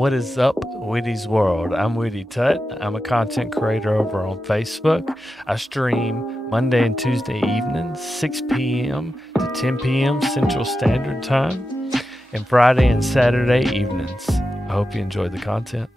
What is up, Witty's World? I'm Witty Tut. I'm a content creator over on Facebook. I stream Monday and Tuesday evenings, 6 p.m. to 10 p.m. Central Standard Time, and Friday and Saturday evenings. I hope you enjoy the content.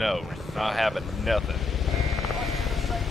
No, not having nothing.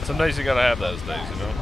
Some days you gotta have those days, you know?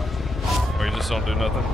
Or you just don't do nothing.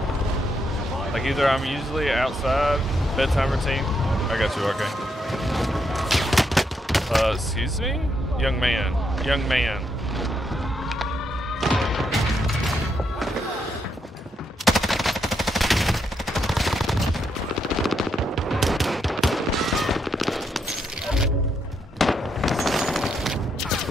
Like either I'm usually outside, bedtime routine. I got you, okay. Uh, excuse me? Young man. Young man.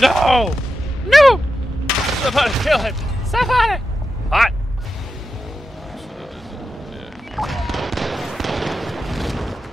No! No! Somebody kill him! Somebody! Hot!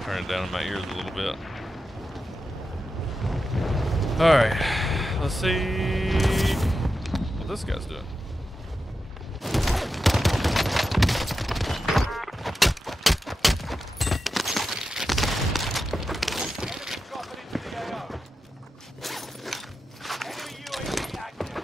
Turn it down in my ears a little bit. Alright. Let's see what this guy's doing. Enemy dropping into the AO. Enemy UAV active.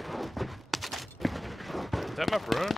Is that my Bruen?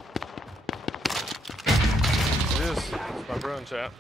It is. It's my Bruen chat.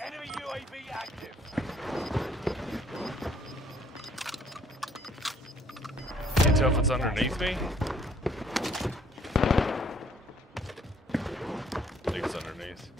Enemy UAV active. Can't tell if it's underneath me. I think it's underneath.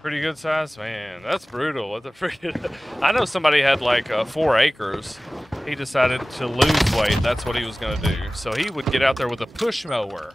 Pretty good size, man. That's brutal. What the freaking? I know somebody had like uh, four acres. He decided to lose weight. That's what he was gonna do. So he would get out there with a push mower,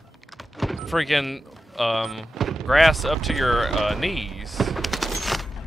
freaking um, grass up to your uh, knees,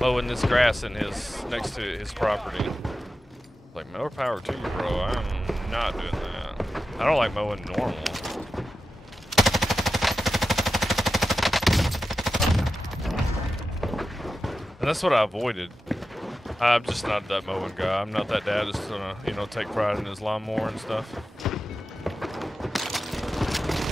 mowing this grass in his next to his property. Like more power to you, bro. I'm not doing that. I don't like mowing normal. And that's what I avoided. I'm just not that mowing guy. I'm not that dad that's gonna, you know, take pride in his lawnmower and stuff.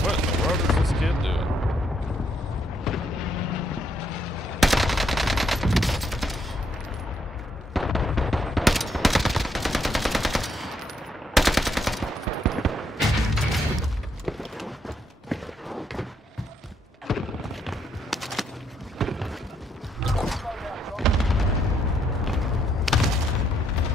What in the world is this kid doing?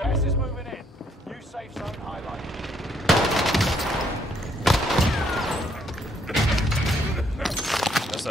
Gas is moving in. New safe zone highlighted.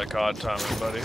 That COD timing, buddy.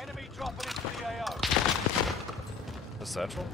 Enemy dropping into the AO. The satchel?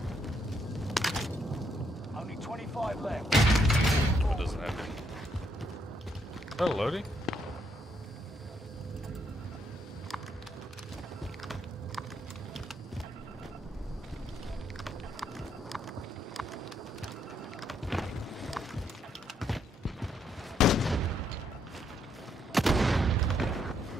Only 25 left. Oh, it doesn't have any. Oh, Lodi? Like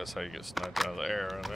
that's how you get sniped out of the air right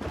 there.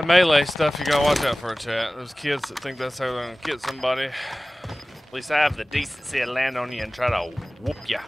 That melee stuff, you gotta watch out for, a chat. Those kids that think that's how they're gonna get somebody. At least I have the decency to land on you and try to whoop ya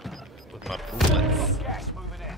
with my bullets. Gas moving in.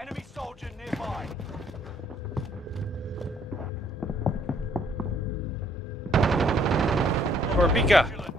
Enemy soldier nearby. Corbika! Vigilant.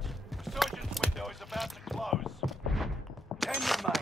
Resurgence window is about to close. Ten remain.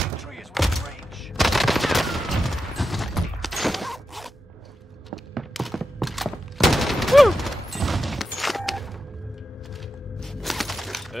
Entry is within reach.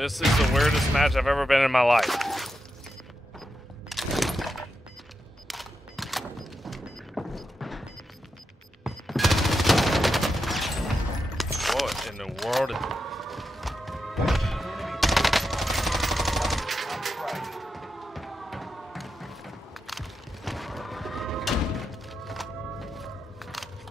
This is the weirdest match I've ever been in my life. What in the world?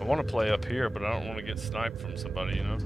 I want to play up here, but I don't want to get sniped from somebody, you know?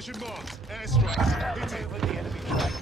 Position marked. Airstrikes. Hit it. Move the enemy trackers.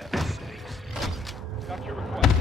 Level six. Got your request.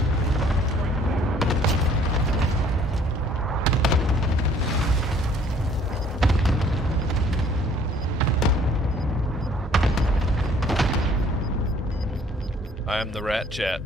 I am the rat chat.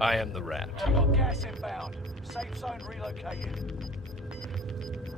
I am the rat. Got gas inbound. Safe zone relocated.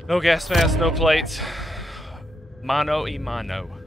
No gas mask, no plates. Mano y mano.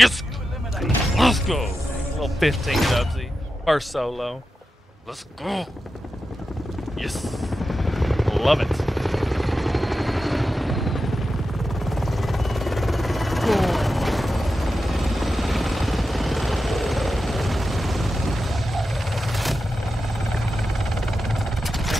Yes! Let's go. Little 15 dubsy. Or solo. Let's go. Yes. Love it.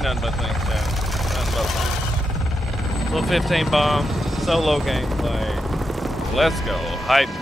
Nothing but things, man. Nothing but things. Little 15 bomb, solo gameplay. Let's go. Hype.